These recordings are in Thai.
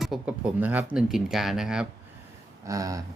ับพบกับผมนะครับหนึ่งกลิ่นการนะครับ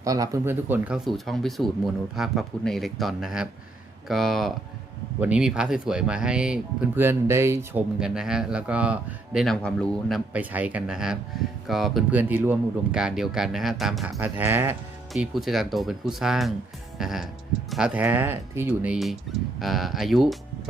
ต้อนรับเพื่อนๆทุกคนเข้าสู่ช่องพิสูจน์มวลอนุภาคพระพุทธในอิเล็กตรอนนะครับ ก็วันนี้มีพระสวยๆมาให้เพื่อนๆได้ชมกันนะฮะแล้วก็ได้นำความรู้นำไปใช้กันนะครับก็เพื่อนๆที่ร่วมอุดมการเดียวกันนะฮะตามหาพระแท้ที่พุทธจารย์โตเป็นผู้สร้างนะฮะพระแท้ที่อยู่ในอาอายุ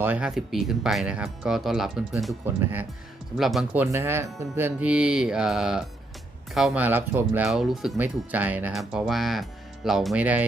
150 ปีขึ้นไปนะครับ ก็ต้อนรับเพื่อนๆทุกคนนะฮะสำหรับบางคนนะฮะเพื่อนๆที่ เข้ามารับชมแล้วรู้สึกไม่ถูกใจนะครับ เพราะว่าเราไม่ได้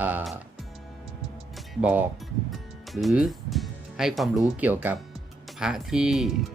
อบอกหรือให้ความรู้เกี่ยวกับพระที่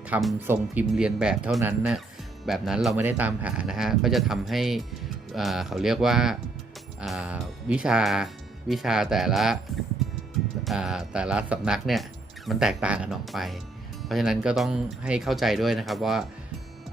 ทำทรงพิมพ์เรียนแบบเท่านั้นนะแบบนั้นเราไม่ได้ตามหานะฮะก็จะทำให้เอ่อเขาเรียกว่าอ่าวิชาวิชาแต่ละอ่าแต่ละสำนักเนี่ยมันแตกต่างกันออกไป เพราะฉะนั้นก็ต้องให้เข้าใจด้วยนะครับว่า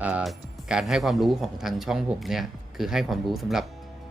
อ่อ การให้ความรู้ของทางช่องผมเนี่ยคือให้ความรู้สำหรับ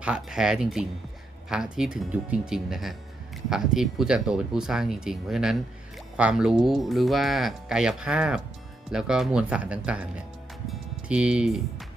พระแท้จริง ๆ พระที่ถึงยุคจริง ๆ นะฮะพระที่ผู้จันโตเป็นผู้สร้างจริง ๆ เพราะฉะนั้นความรู้หรือว่ากายภาพ แล้วก็มวลสารต่างๆเนี่ยที่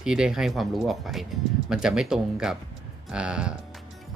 ที่ได้ให้ความรู้ออกไปเนี่ยมันจะไม่ตรงกับอ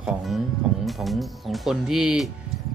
ของของของของคนที่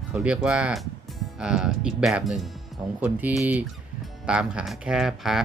เขาเรียกว่าออีกแบบหนึ่งของคนที่ตามหาแค่พระ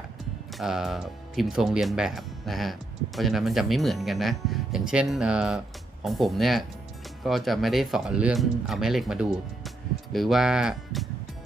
พิมพ์ทรงเรียนแบบนะฮะ เพราะฉะนั้นมันจะไม่เหมือนกันนะ อย่างเช่นออของผมเนี่ย ก็จะไม่ได้สอนเรื่องเอาแม่เหล็กมาดูด หรือว่า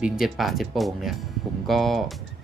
ดินเจ็ดป่าเจ็ดโป่งเนี่ย ผมก็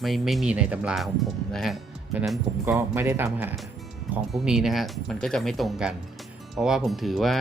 ไม่ไม่มีในตำราของผมนะฮะดังนั้นผมก็ไม่ได้ตามหาของพวกนี้นะฮะ มันก็จะไม่ตรงกัน เพราะว่าผมถือว่า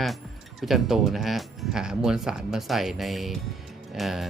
พุจันโตนะฮะ หามวลสารมาใส่ใน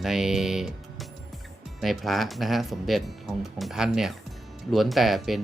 ในในพระนะฮะสมเด็จของของท่านเนี่ย ล้วนแต่เป็น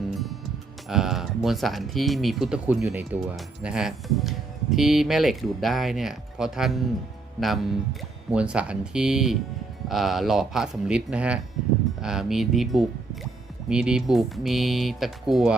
มวลสารที่มีพุทธคุณอยู่ในตัวนะฮะที่แม่เหล็กดูดได้เนี่ยเพราะท่านนำมวลสารที่หล่อพระสำริดนะฮะมีดีบุกมีดีบุกมีตะกัว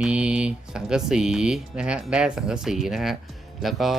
มีสังกะสีนะฮะแร่สังกะสีนะฮะแล้วก็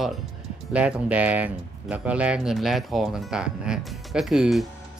แร่ทองแดง แล้วก็แร่เงินแร่ทองต่างๆนะฮะก็คือ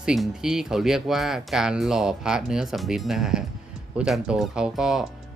สิ่งที่เขาเรียกว่าการหล่อพระเนื้อสำริดนะฮะ พระจันโตเขาก็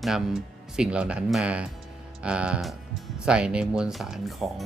นำสิ่งเหล่านั้นมาอ่าใส่ในมวลสารของ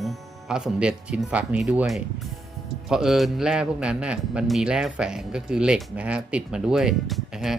พระสมเด็จชิ้นฟักนี้ด้วยพอเอิญแร่พวกนั้นน่ะมันมีแร่แฝงก็คือเหล็กนะฮะติดมาด้วยนะฮะ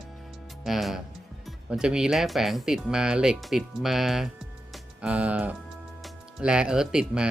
อ่ามันจะมีแร่แฝงติดมาเหล็กติดมาอ่าแร่เอิร์ธติดมา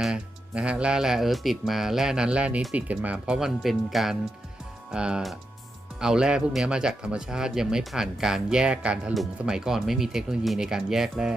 นะฮะแร่แร่เอิร์ธติดมาแร่นั้นแร่นี้ติดกันมา เพราะมันเป็นการอ่า เอาแร่พวกนี้มาจากธรรมชาติยังไม่ผ่านการแยกการถลุงสมัยก่อน ไม่มีเทคโนโลยีในการแยกแร่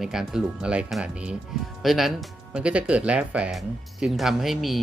ในการถลุงอะไรขนาดนี้ เพราะฉะนั้นมันก็จะเกิดแร่แฝงจึงทำให้มี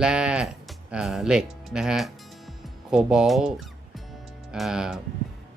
แร่เหล็กนะฮะโคบอลต์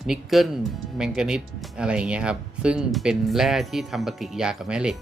นิกเกิลแมงกานิสอะไรอย่างเงี้ยครับ ซึ่งเป็นแร่ที่ทำปฏิกิริยากับแม่เหล็ก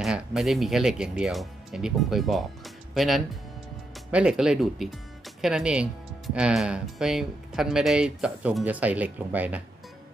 นะฮะไม่ได้มีแค่เหล็กอย่างเดียว อย่างที่ผมเคยบอก เพราะฉะนั้นแม่เหล็กก็เลยดูดติดแค่นั้นเอง อ่าไม่ท่านไม่ได้เจาะจงจะใส่เหล็กลงไปนะ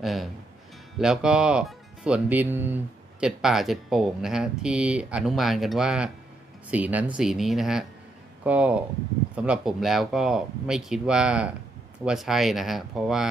เออแล้วก็ส่วนดินเจ็ดป่าเจ็ดโป่งนะฮะที่อนุมานกันว่าสีนั้นสีนี้นะฮะก็สำหรับผมแล้วก็ไม่คิดว่าว่าใช่นะฮะเพราะว่า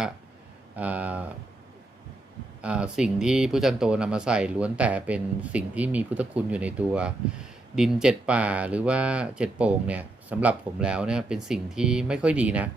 สิ่งที่พุทธจันโตนำมาใส่ล้วนแต่เป็นสิ่งที่มีพุทธคุณอยู่ในตัว ดินเจ็ดป่าหรือว่าเจ็ดโป่งเนี่ย สำหรับผมแล้วเนี่ยเป็นสิ่งที่ไม่ค่อยดีนะ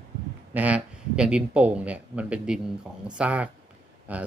นะฮะอย่างดินโป่งเนี่ยมันเป็นดินของซาก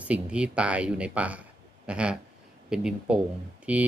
สิ่งที่ตายอยู่ในป่านะฮะเป็นดินโป่งที่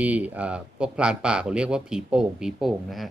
พวกพรานป่าเขาเรียกว่าผีโป่งผีโป่งนะฮะ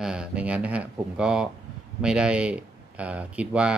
อ่าในงั้นนะฮะผมก็ไม่ได้อ่าคิดว่า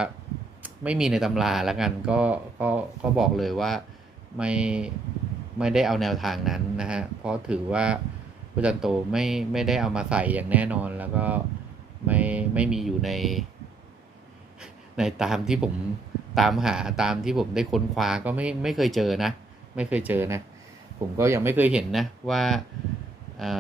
ไม่มีในตำราแล้วกันก็ก็ก็บอกเลยว่าไม่ไม่ได้เอาแนวทางนั้นนะฮะเพราะถือว่าพระจันโตไม่ไม่ได้เอามาใส่อย่างแน่นอนแล้วก็ ไม่ไม่มีอยู่ใน ในตามที่ผมตามหาตามที่ผมได้ค้นคว้าก็ไม่ไม่เคยเจอนะ ไม่เคยเจอนะ ผมก็ยังไม่เคยเห็นนะว่า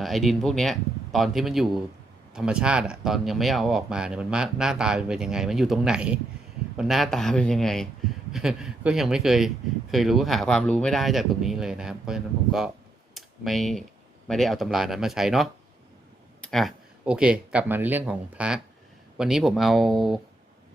ไอดินพวกเนี้ย ตอนที่มันอยู่ธรรมชาติอะตอนยังไม่เอาออกมาเนี่ยมันมาหน้าตาเป็นยังไง มันอยู่ตรงไหน มันหน้าตาเป็นยังไง ก็ยังไม่เคยเคยรู้หาความรู้ไม่ได้จากตรงนี้เลยนะครับ เพราะฉะนั้นผมก็ไม่ไม่ได้เอาตำรานั้นมาใช้เนาะอะ โอเค กลับมาในเรื่องของพระ วันนี้ผมเอา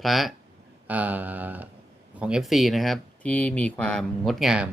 พระอของ FC นะครับ ที่มีความงดงาม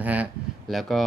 นะฮะแล้วก็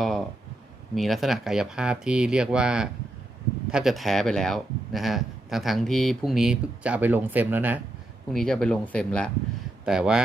มีลักษณะกายภาพที่เรียกว่าแทบจะแท้ไปแล้วนะฮะทั้งทั้งที่พรุ่งนี้จะเอาไปลงเซมแล้วนะพรุ่งนี้จะไปลงเซมแล้วแต่ว่า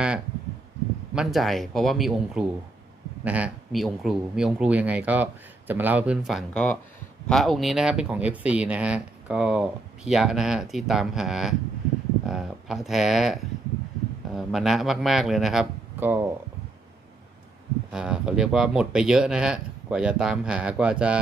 มั่นใจเพราะว่ามีองค์ครูนะฮะมีองค์ครู มีองค์ครูยังไงก็จะมาเล่าให้เพื่อนฟังก็พระองค์นี้นะครับเป็นของ FC นะฮะ ก็พิยะนะฮะที่ตามหาพระแท้มานะมาก ๆ เลยนะครับ ก็เขาเรียกว่าหมดไปเยอะนะฮะกว่าจะตามหากว่าจะ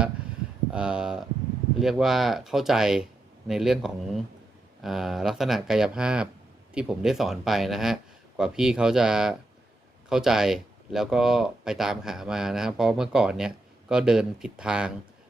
เเรียกว่าเข้าใจในเรื่องของอลักษณะกายภาพที่ผมได้สอนไปนะฮะกว่าพี่เขาจะเข้าใจแล้วก็ไปตามหามานะฮะเพราะเมื่อก่อนเนี่ยก็เดินผิดทาง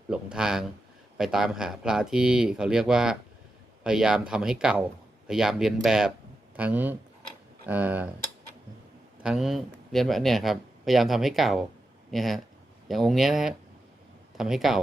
หลงทาง ไปตามหาพระที่เขาเรียกว่าพยายามทำให้เก่า พยายามเรียนแบบทั้งทั้งเรียนแบบเนี่ยครับ พยายามทำให้เก่าเนี่ยฮะอย่างองค์เนี้ยนะฮะทำให้เก่า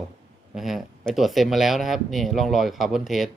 นะฮะไปตรวจเซมมาแล้วนะครับนี่ร่องรอยคาร์บอนเทส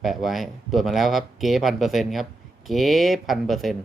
แปะไว้ตรวจมาแล้วครับ เก๊พันเปอร์เซ็นต์ครับ เก๊พันเปอร์เซ็นต์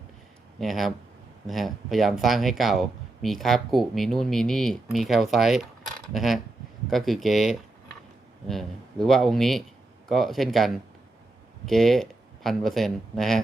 เนี่ยครับนะฮะพยายามสร้างให้เก่ามีคาบกุ มีนู่นมีนี่ มีแคลไซต์นะฮะ ก็คือเก๊ หรือว่าองค์นี้ก็เช่นกันเก๊พันเปอร์เซ็นต์นะฮะ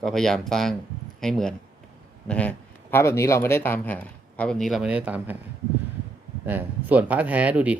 ก็พยายามสร้างให้เหมือนนะฮะพระแบบนี้เราไม่ได้ตามหาพระแบบนี้เราไม่ได้ตามหาอ่าส่วนพระแท้ดูดิ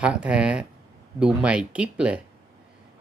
พระแท้ดูใหม่กิ๊บเลย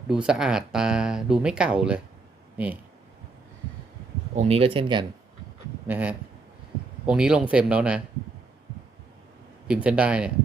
ดูสะอาดตาดูไม่เก่าเลย นี่ องค์นี้ก็เช่นกันนะฮะองค์นี้ลงเซมแล้วนะ พิมพ์เส้นได้เนี่ย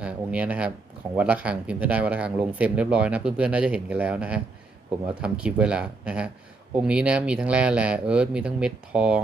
อองค์นี้นะครับของวัดระฆังพิมพ์เส้ได้วัดระฆังลงเซมเรียบร้อยนะเพื่อนๆน่าจะเห็นกันแล้วนะฮะผมเอาทำคลิปไว้แล้วนะฮะองค์นี้นะมีทั้งแร่แร่เอิร์ธมีทั้งเม็ดทอง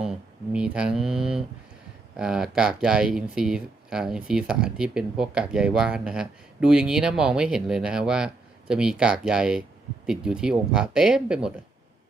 มีทั้งกากใยอินทรีย์อินทรีย์สารที่เป็นพวกกากใยว่านนะฮะดูอย่างนี้นะมองไม่เห็นเลยนะฮะว่าจะมีกากใยติดอยู่ที่องค์พระเต็มไปหมด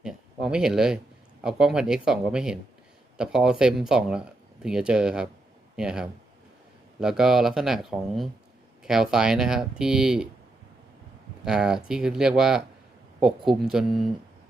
เนี่ยมองไม่เห็นเลย เอากล้องพันเอ็กสองก็ไม่เห็น แต่พอเซมส่องล้วถึงจะเจอครับ เนี่ยครับ แล้วก็ลักษณะของ แคลไซต์นะฮะที่อ่าที่เรียกว่าปกคลุมจน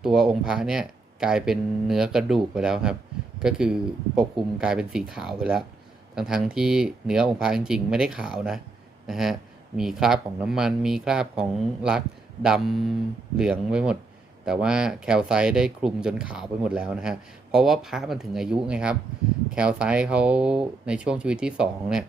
ตัวองค์พระเนี่ยกลายเป็นเนื้อกระดูกไปแล้วครับ ก็คือปกคลุมกลายเป็นสีขาวไปแล้ว ทั้งทั้งที่เนื้อองค์พระจริงๆ ไม่ได้ขาวนะนะฮะมีคราบของน้ำมัน มีคราบของลักดำเหลืองไปหมด แต่ว่าแคลไซต์ได้คลุมจนขาวไปหมดแล้วนะฮะเพราะว่าพระมันถึงอายุไงครับ แคลไซต์เขาในช่วงชีวิตที่สองเนี่ย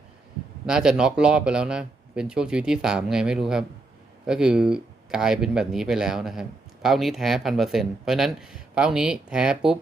น่าจะน็อกรอบไปแล้วนะ เป็นช่วงชีวิตที่สามไงไม่รู้ครับ ก็คือกลายเป็นแบบนี้ไปแล้วนะฮะพระองค์นี้แท้พันเปอร์เซ็นต์เพราะนั้นพระองค์นี้แท้ปุ๊บ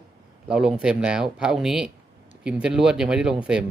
เราลงเซมแล้ว พระองค์นี้พิมพ์เส้นลวดยังไม่ได้ลงเซม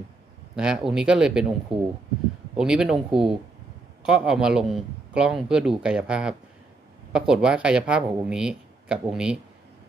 นะฮะองค์นี้ก็เลยเป็นองค์ครู องค์นี้เป็นองค์ครูก็เอามาลงกล้องเพื่อดูกายภาพ ปรากฏว่ากายภาพขององค์นี้กับองค์นี้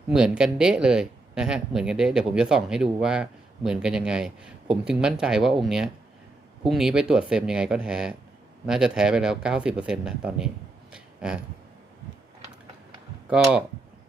เหมือนกันเดะเลยนะฮะเหมือนกันเดะเดี๋ยวผมจะส่องให้ดูว่าเหมือนกันยังไง ผมจึงมั่นใจว่าองค์เนี้ยพรุ่งนี้ไปตรวจเซมยังไงก็แท้ น่าจะแท้ไปแล้วเก้าสิบเปอร์เซ็นต์นะตอนนี้อ่าก็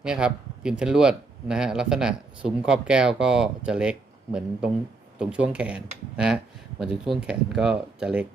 เนี่ยครับพิมพ์เส้นลวดนะฮะลักษณะซุ้มครอบแก้วก็จะเล็กเหมือนตรงตรงช่วงแขนนะฮะเหมือนตรงช่วงแขนก็จะเล็ก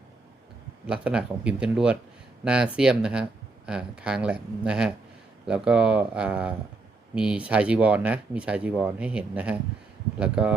ลักษณะของพิมพ์เส้นลวด หน้าเสียมนะฮะอ่าคางแหลมนะฮะแล้วก็อ่ามีชายจีวรนนะมีชายจีวรให้เห็นนะฮะแล้วก็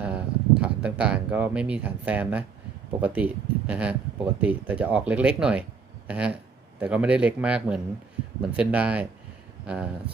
อ่าฐานต่างๆ ก็ไม่มีฐานแซมนะ ปกตินะฮะปกติแต่จะออกเล็กๆหน่อยนะฮะแต่ก็ไม่ได้เล็กมากเหมือนเหมือนเส้นได้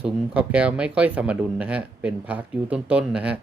ซุ้มขอบแก้วไม่ค่อยสมดุลนะฮะเป็นพักยูต้นๆนะฮะ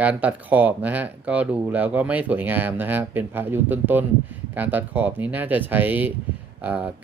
การตัดขอบนะฮะก็ดูแล้วก็ไม่สวยงามนะฮะเป็นพระยุต้นๆการตัดขอบนี้น่าจะใช้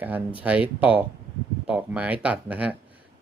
การใช้ตอกตอกไม้ตัดนะฮะ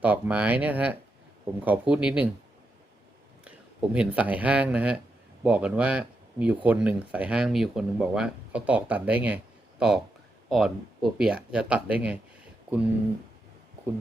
ตอกไม้เนี่ยฮะผมขอพูดนิดนึงผมเห็นสายห้างนะฮะบอกกันว่า มีอยู่คนหนึ่งสายห้างมีอยู่คนหนึ่งบอกว่าเขาตอกตัดได้ไง ตอกอ่อนปวเปียจะตัดได้ไง คุณคุณ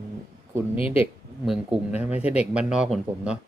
คุณนี่เด็กเมืองกรุงนะไม่ใช่เด็กบ้านนอกเหมือนผมเนาะ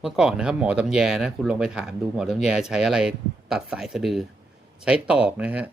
เมื่อก่อนนะครับ หมอตำแยนะคุณลองไปถามดูหมอตำแยใช้อะไรตัดสายสะดือ ใช้ตอกนะฮะ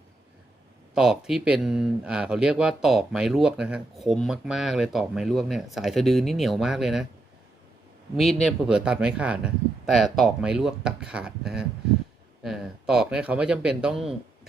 ตอกที่เป็นอ่าเขาเรียกว่าตอกไม้ลวกนะฮะคมมากๆเลยตอกไม้ลวกเนี่ย สายสะดือนี่เหนียวมากเลยนะมีดเนี่ยเผื่อตัดไม่ขาดนะแต่ตอกไม้ลวกตัดขาดนะฮะ ตอกเนี่ยเขาไม่จำเป็นต้อง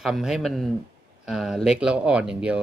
ทำให้มันเล็กแล้วอ่อนอย่างเดียว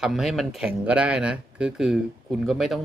ทำให้มันแข็งก็ได้นะ คือคือคุณก็ไม่ต้อง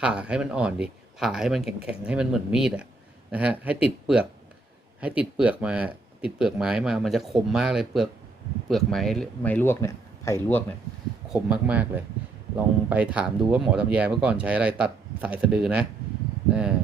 ผ่าให้มันอ่อนดิ ผ่าให้มันแข็งๆให้มันเหมือนมีดอะนะฮะ ให้ติดเปลือก ให้ติดเปลือกมา ติดเปลือกไม้มา มันจะคมมากเลย เปลือก เปลือกไม้ ไม้ลวกเนี่ย ไผ่ลวกเนี่ย คมมากๆเลย ลองไปถามดูว่าหมอตำแยเมื่อก่อนใช้อะไรตัดสายสะดือนะ อ่า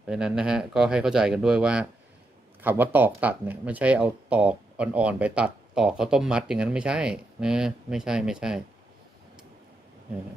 เพราะนั้นนะฮะ ก็ให้เข้าใจกันด้วยว่า คำว่าตอกตัดเนี่ยไม่ใช่เอาตอกอ่อนๆไปตัดตอกเขาต้มมัดอย่างนั้นไม่ใช่นะไม่ใช่ไม่ใช่เออ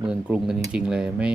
เมืองกรุงกันจริง ๆ เลย ไม่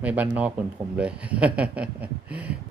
ไม่บ้านนอกเหมือนผมเลย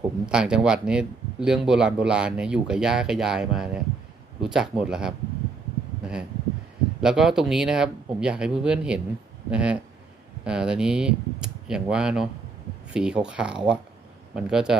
ผมต่างจังหวัดนี่เรื่องโบราณโบราณเนี่ยอยู่กับย่ากับยายมาเนี่ย รู้จักหมดแล้วครับนะฮะแล้วก็ตรงนี้นะครับ ผมอยากให้เพื่อนๆเห็นนะฮะอ่าตอนนี้อย่างว่าเนาะสีขาวๆอะ่ะ มันก็จะ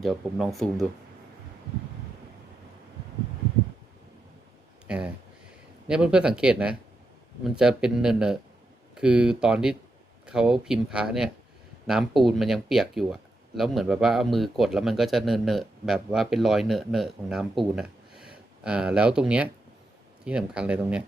เดี๋ยวผมลองซูมดูอ่าเนี่ยเพื่อนๆสังเกตนะ มันจะเป็นเนอะๆคือตอนที่เขาพิมพ์พระเนี่ย น้ำปูนมันยังเปียกอยู่อะแล้วเหมือนแบบว่าเอามือกดแล้วมันก็จะเนอะๆแบบว่าเป็นรอยเนอะๆของน้ำปูนอะอ่า แล้วตรงเนี้ย ที่สำคัญเลยตรงเนี้ย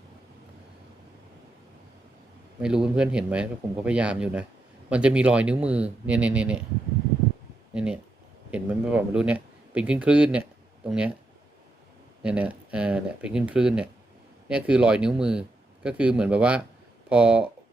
ไม่รู้เพื่อนๆเห็นไหมผมก็พยายามอยู่นะ มันจะมีรอยนิ้วมือ เนี่ยเนี่ยเนี่ยเนี่ยเนี่ย เห็นไหมไม่บอกไม่รู้เนี่ยเป็นคลื่นๆเนี่ยตรงเนี้ยเนี่ยเนี่ยอ่าเนี่ยเป็นคลื่นๆเนี่ยเนี่ยคือรอยนิ้วมือก็คือเหมือนแบบว่า พอ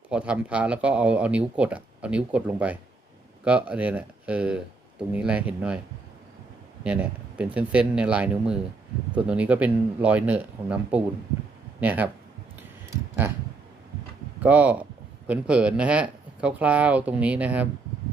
พอทำพระแล้วก็เอาเอานิ้วกดอะเอานิ้วกดลงไป ก็เนี่ยแหละเออตรงนี้แลเห็นหน่อยเนี่ยเนี่ยเป็นเส้นๆในลายนิ้วมือ ส่วนตรงนี้ก็เป็นรอยเหนอะของน้ำปูนเนี่ยครับอะก็เผินๆนะฮะคร่าวๆตรงนี้นะครับ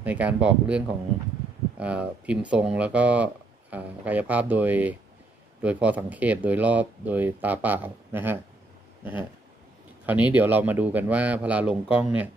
ในการบอกเรื่องของ พิมพ์ทรงแล้วก็กายภาพโดย โดยพอสังเกตโดยรอบโดยตาเปล่านะฮะนะฮะคราวนี้เดี๋ยวเรามาดูกันว่าพลาลงกล้องเนี่ย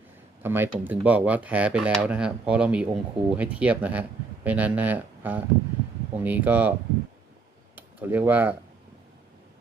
ทำไมผมถึงบอกว่าแท้ไปแล้วนะฮะเพราะเรามีองค์ครูให้เทียบนะฮะเพราะนั้นนะฮะพระองค์นี้ก็เขาเรียกว่า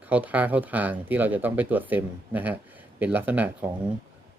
เข้าท่าเข้าทางที่เราจะต้องไปตรวจเซมนะฮะเป็นลักษณะของ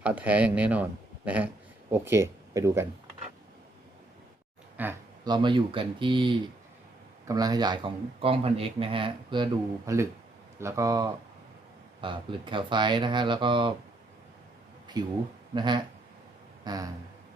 พระแท้อย่างแน่นอนนะฮะโอเค ไปดูกัน เรามาอยู่กันที่กำลังขยายของกล้องพันเอ็กนะฮะ เพื่อดูผลึกแล้วก็ผลึกแคลไซต์นะฮะ แล้วก็ผิวนะฮะ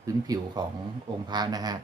พื้นผิวขององค์พระนะฮะ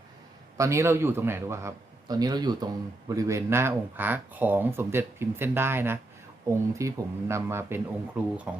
ตอนนี้เราอยู่ตรงไหนรู้ป่ะครับ ตอนนี้เราอยู่ตรงบริเวณหน้าองค์พระของสมเด็จพิมพ์เส้นได้นะ องค์ที่ผมนำมาเป็นองค์ครูของ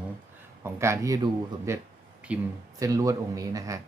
ของการที่จะดูสมเด็จพิมพ์เส้นลวดองค์นี้นะฮะ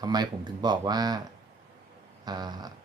ทำไมผมถึงบอกว่า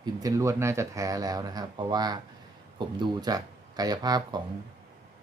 พิมพ์เส้นลวดน่าจะแท้แล้วนะครับ เพราะว่าผมดูจากกายภาพของ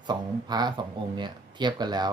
สองพระสององค์เนี่ยเทียบกันแล้ว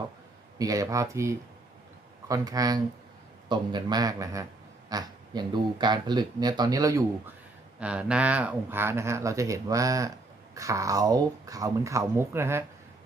มีกายภาพที่ค่อนข้างตรงกันมากนะฮะอะอย่างดูการผลึกเนี่ยตอนนี้เราอยู่หน้าองค์พระนะฮะเราจะเห็นว่าขาวขาวเหมือนขาวมุกนะฮะ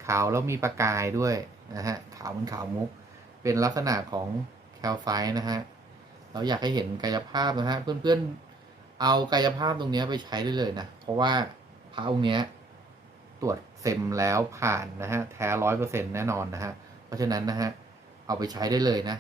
ขาวแล้วมีประกายด้วยนะฮะขาวเหมันขาวมุก เป็นลักษณะของแคลไฟต์นะฮะเราอยากให้เห็นกายภาพนะฮะเพื่อนๆ เอากายภาพตรงนี้ไปใช้ได้เลยนะ เพราะว่าพระองค์เนี้ยตรวจเซมแล้วผ่านนะฮะแท้ร้อยเปอร์เซ็นแน่นอนนะฮะ เพราะฉะนั้นนะฮะเอาไปใช้ได้เลยนะ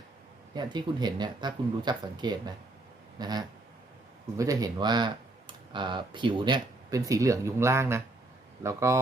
เนี่ยที่คุณเห็นเนี่ยถ้าคุณรู้จักสังเกตนะนะฮะคุณก็จะเห็นว่าอ่าผิวเนี่ยเป็นสีเหลืองอยู่ข้างล่างนะ แล้วก็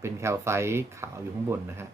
เป็นแคลไซต์ขาวอยู่ข้างบนนะฮะ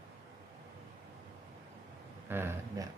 อ่าเนี่ย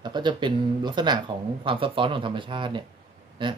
แล้วก็จะเป็นลักษณะของความซับซ้อนของธรรมชาติเนี่ยนะ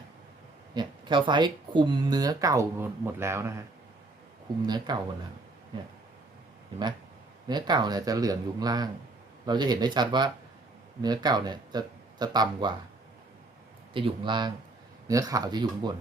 เนี่ยแคลไซต์คุมเนื้อเก่าหมดหมดแล้วนะฮะคุมเนื้อเก่าหมดแล้วเนี่ยเห็นไหมเนื้อเก่าเนี่ยจะเหลืองยุข้างล่าง เราจะเห็นได้ชัดว่า เนื้อเก่าเนี่ยจะจะต่ำกว่า จะอยู่งล่าง เนื้อขาวจะอยู่ข้างบน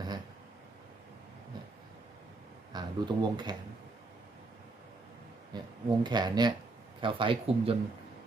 นะฮะอ่าดูตรงวงแขนเนี่ยวงแขนเนี่ยแคลไฟต์คุมจน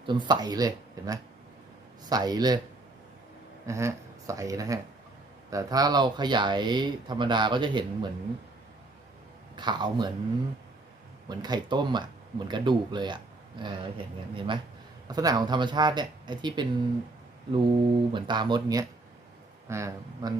จนใสเลยเห็นไหมใสเลยนะฮะใสนะฮะ แต่ถ้าเราขยายธรรมดาก็จะเห็นเหมือนขาวเหมือน เหมือนไข่ต้มอะ เหมือนกระดูกเลยอะเออเห็นเห็นไหมลักษณะของธรรมชาติเนี่ยไอ้ที่เป็นรูเหมือนตามดเงี้ยอ่ามัน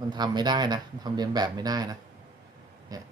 มันทำไม่ได้นะทำเรียนแบบไม่ได้นะเนี้ย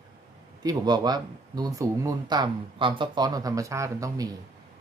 ที่ผมบอกว่านูนสูงนูนต่ำความซับซ้อนของธรรมชาติมันต้องมี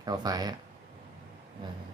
แคลไซอะอ่า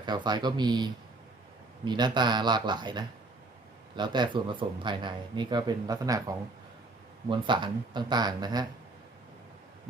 แต่แคลไซต์ก็มีมีหน้าตาหลากหลายนะ แล้วแต่ส่วนผสมภายใน นี่ก็เป็นลักษณะของมวลสารต่างๆนะฮะ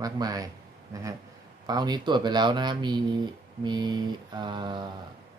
มากมายนะฮะฟาล์นี้ตรวจไปแล้วนะฮะมีมี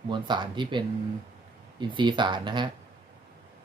มวลสารที่เป็นอินทรีย์สารนะฮะ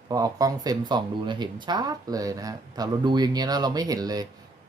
พอเอากล้องเซมส่องดูนะเห็นชัดเลยนะฮะ ถ้าเราดูอย่างเงี้ยนะเราไม่เห็นเลย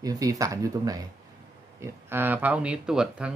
อินทรีย์สารอยู่ตรงไหน อ่าพระองค์นี้ตรวจทั้ง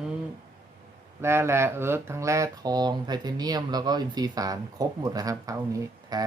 แร่แร่เอิร์ธทั้งแร่ทองไทเทเนียม แล้วก็อินทรีย์สารครบหมดนะครับพระองค์นี้แท้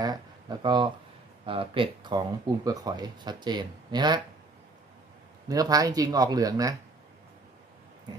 แล้วก็เกร็ดของปูนเปลือกหอยชัดเจนนี่ฮะเนื้อพระจริงๆออกเหลืองนะ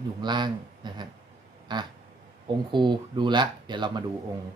อยู่ล่างนะฮะอะองค์ครูดูละ เดี๋ยวเรามาดูองค์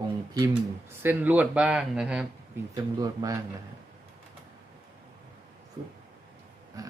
องค์พิมพ์เส้นลวดบ้างนะครับพิมพ์เส้นลวดบ้างนะฮะอ่า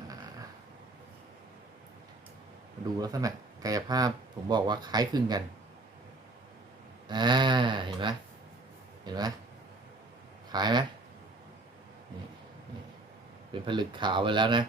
ดูลักษณะกายภาพผมบอกว่าคล้ายคลึงกัน อ่า เห็นไหมเห็นไหมคล้ายไหมนี่เป็นผลึกขาวไปแล้วนะ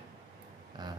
อ่า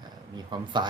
อ่า มีความใส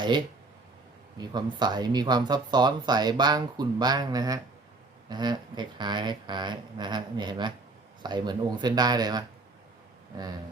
มีความใส มีความซับซ้อนใสบ้างขุ่นบ้างนะฮะ นะฮะ คล้ายๆคล้ายๆนะฮะ เนี่ยเห็นไหมใสเหมือนองค์เส้นได้เลยไหมอ่า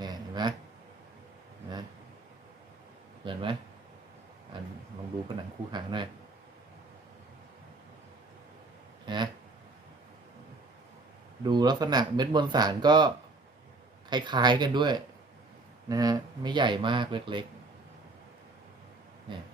เนี่ยเห็นไหมนะเหมือนไหมอันลองดูผนังคู่หางหน่อยนะดูลักษณะเม็ดมวลสารก็คล้ายๆกันด้วยนะฮะไม่ใหญ่มากเล็กๆเนี่ย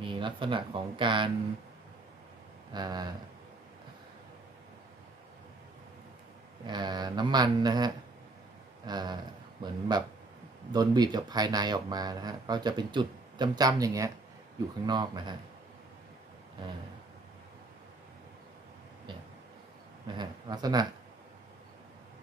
มีลักษณะของการอ่าอ่า น้ำมันนะฮะเหมือนแบบโดนบีบจากภายในออกมานะฮะก็จะเป็นจุดจ้ำๆอย่างเงี้ย อยู่ข้างนอกนะฮะเนี่ยนะฮะลักษณะ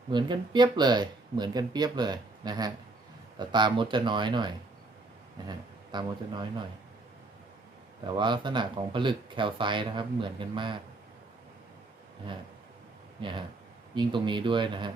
เหมือนกันเปียบเลย เหมือนกันเปียบเลยนะฮะแต่ตามดจะน้อยหน่อยนะฮะตามดจะน้อยหน่อย แต่ว่าลักษณะของผลึกแคลไซต์นะครับ เหมือนกันมากนะฮะเนี่ยฮะ ยิ่งตรงนี้ด้วยนะฮะ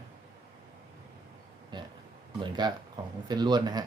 เนี่ยเหมือนกับของเส้นลวดนะฮะ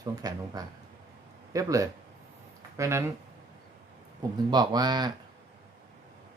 ช่วงแขนตรงผ่าเรียบเลย เพราะนั้น ผมถึงบอกว่า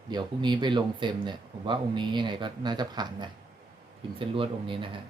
เดี๋ยวพรุ่งนี้ไปลงเซมเนี่ย ผมว่าองค์นี้ยังไงก็น่าจะผ่านนะพิมพ์เส้นลวดองค์นี้นะฮะ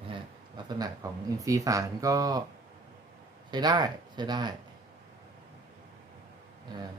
นะฮะลักษณะของอินทรีย์สารก็ใช้ได้ใช้ได้อ่า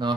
เนาะ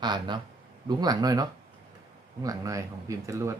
ผ่านเนาะดูข้างหลังหน่อยเนาะ ข้างหลังหน่อยของพิมพ์เส้นลวด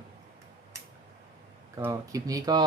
ก็คลิปนี้ก็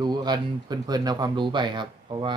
ดูกันเพลินๆเอาความรู้ไปครับ เพราะว่า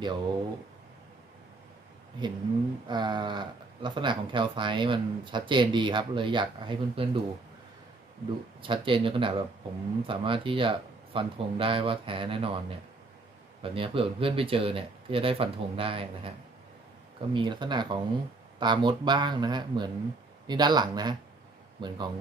เดี๋ยว เห็นลักษณะของแคลไซต์มันชัดเจนดีครับ เลยอยากให้เพื่อนๆดู ดูชัดเจนจนขนาดแบบผมสามารถที่จะฟันธงได้ว่าแท้แน่นอนเนี่ย แบบนี้เผื่อเพื่อนๆไปเจอเนี่ย ก็จะได้ฟันธงได้นะฮะก็มีลักษณะของตามดบ้างนะฮะเหมือนนี่ด้านหลังนะฮะ เหมือนของ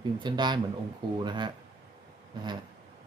พิมพ์เส้นได้เหมือนองคูนะฮะนะฮะ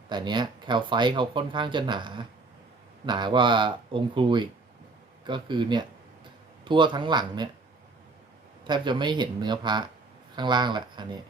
แต่เนี้ยแคลไฟต์เขาค่อนข้างจะหนา หนากว่าองคูอีกก็คือเนี่ยทั่วทั้งหลังเนี่ยแทบจะไม่เห็นเนื้อพระข้างล่างละอันนี้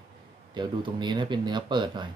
เดี๋ยวดูตรงนี้นะเป็นเนื้อเปิดหน่อย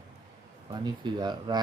ว่านี่คืออะไร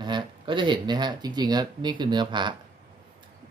นะฮะก็จะเห็นนะฮะจริงๆแล้วนี่คือเนื้อพระ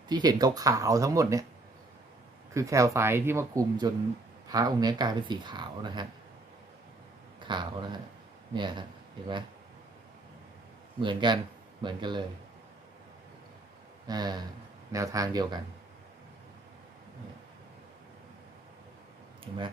ที่เห็นขาวๆทั้งหมดเนี่ย คือแคลไซต์ที่มาคุมจน พระองค์เนี้ยกลายเป็นสีขาวนะฮะ ขาวนะฮะ เนี่ยฮะ เห็นไหมเหมือนกัน เหมือนกันเลย อ่า แนวทางเดียวกัน เห็นไหม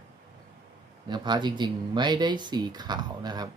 เนื้อพระจริง ๆ ไม่ได้สีขาวนะครับ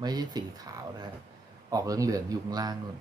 ไม่ใช่สีขาวนะฮะ ออกเหลืองๆอยู่ข้างล่างนู่น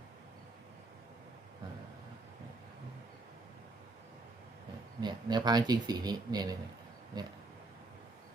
เนี่ยเนื้อพระจริงสีนี้เนี่ยเนี่ยเนี่ย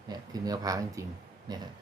เนี่ยคือเนื้อพระจริงๆเนี่ยฮะ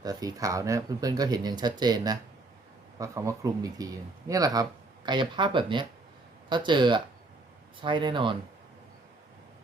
แต่สีขาวเนี่ยเพื่อนๆก็เห็นอย่างชัดเจนนะว่าคำว่าคลุมอีกทีนี่แหละครับ กายภาพแบบเนี้ย ถ้าเจออะใช่แน่นอน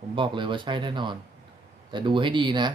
ผมบอกเลยว่าใช่แน่นอน แต่ดูให้ดีนะ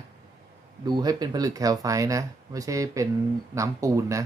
ดูให้เป็นผลึกแคลไซต์นะ ไม่ใช่เป็นน้ำปูนนะ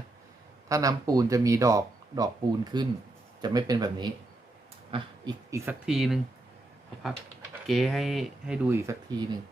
ถ้าน้ำปูนจะมีดอกดอกปูนขึ้น จะไม่เป็นแบบนี้อะอีกอีกสักทีหนึ่งพักเก๊ให้ให้ดูอีกสักทีหนึ่ง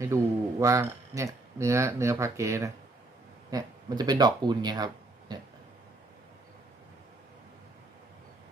ให้ดูว่าเนี่ยเนื้อเนื้อพาเกสนะเนี่ยมันจะเป็นดอกปูนไงครับ เนี่ย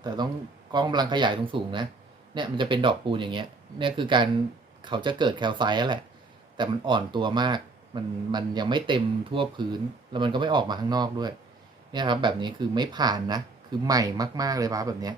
แต่ต้องกล้องกำลังขยายตรงสูงนะเนี่ยมันจะเป็นดอกปูนอย่างเงี้ย เนี่ยคือการเขาจะเกิดแคลไซต์แล้วแหละ แต่มันอ่อนตัวมาก มันมันยังไม่เต็มทั่วพื้น แล้วมันก็ไม่ออกมาข้างนอกด้วย เนี่ยครับ แบบนี้คือไม่ผ่านนะ คือใหม่มาก ๆเลยพระแบบเนี้ย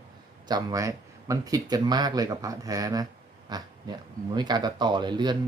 จำไว้ มันผิดกันมากเลยกับพระแท้นะ อะ เนี่ยผมไม่มีการตัดต่อเลยเลื่อน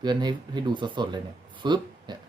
เลื่อนให้ให้ดูสดๆเลยเนี่ยฟึบเนี่ย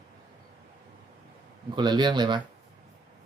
มันคนละเรื่องเลยไหมย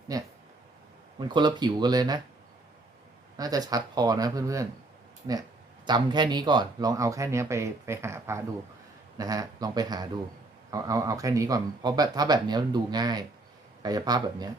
เนี่ย มันคนละผิวกันเลยนะ น่าจะชัดพอนะเพื่อนๆ เนี่ยจำแค่นี้ก่อน ลองเอาแค่เนี้ยไปไปหาพระดูนะฮะ ลองไปหาดู เอาเอาเอาแค่นี้ก่อน เพราะแบบถ้าแบบเนี้ยมันดูง่ายกายภาพแบบเนี้ย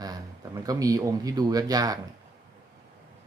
อ่า แต่มันก็มีองค์ที่ดูยากๆเนี่ย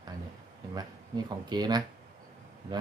อ่าเนี่ยเห็นไหมนี่ของเก๊นะ เห็นไหม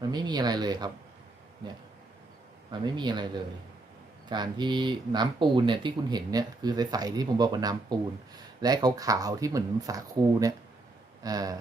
มันไม่มีอะไรเลยครับ มันไม่มีอะไรเลย การที่น้ำปูนเนี่ยที่คุณเห็นเนี่ยคือใสๆที่ผมบอกว่าน้ำปูน และขาวๆที่เหมือนสาคูเนี่ยอ่า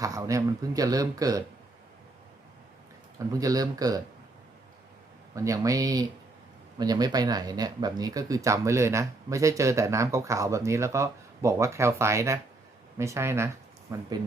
ขาวๆเนี่ยมันเพิ่งจะเริ่มเกิด มันเพิ่งจะเริ่มเกิด มันยังไม่มันยังไม่ไปไหนเนี่ย แบบนี้ก็คือจำไว้เลยนะ ไม่ใช่เจอแต่น้ำขาวๆแบบนี้ แล้วก็บอกว่าแคลไซต์นะ ไม่ใช่นะ มันเป็น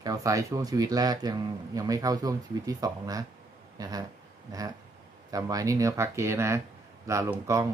แคลไซต์ช่วงชีวิตแรกยังยังไม่เข้าช่วงชีวิตที่สองนะนะฮะนะฮะ จำไว้นี่เนื้อพาเกนะลาลงกล้อง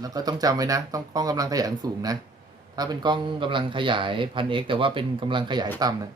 แล้วก็ต้องจำไว้นะ ต้องกล้องกำลังขยายสูงนะ ถ้าเป็นกล้องกำลังขยายพันเอกแต่ว่าเป็นกำลังขยายต่ำนะ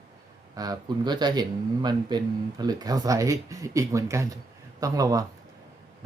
อ่าคุณก็จะเห็นมันเป็นผลึกแคลไซต์อีกเหมือนกัน ต้องระวัง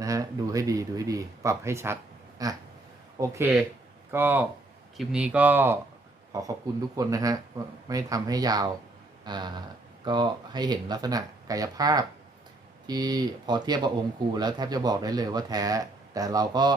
นะฮะดูให้ดีดูให้ดีปรับให้ชัดอะโอเค ก็คลิปนี้ก็ขอขอบคุณทุกคนนะฮะไม่ทำให้ยาวอ่าก็ให้เห็นลักษณะกายภาพ ที่พอเทียบกับองค์ครูแล้วแทบจะบอกได้เลยว่าแท้ แต่เราก็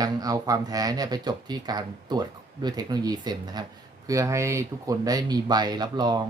ยังเอาความแท้เนี่ยไปจบที่การตรวจด้วยเทคโนโลยีเซมนะฮะเพื่อให้ทุกคนได้มีใบรับรอง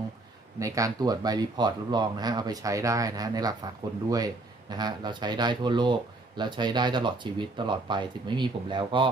ในการตรวจใบรีพอร์ตรับรองนะฮะเอาไปใช้ได้นะฮะในหลักสากลด้วยนะฮะเราใช้ได้ทั่วโลกแล้วใช้ได้ตลอดชีวิตตลอดไปถึงไม่มีผมแล้วก็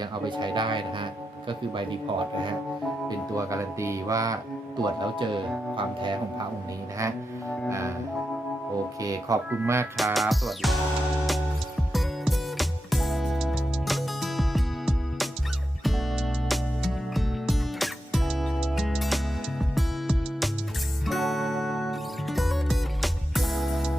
ยังเอาไปใช้ได้นะฮะก็คือใบรีพอร์ตนะฮะเป็นตัวการันตีว่าตรวจแล้วเจอความแท้ของพระองค์นี้นะฮะอ่า โอเค ขอบคุณมากครับ สวัสดีครับ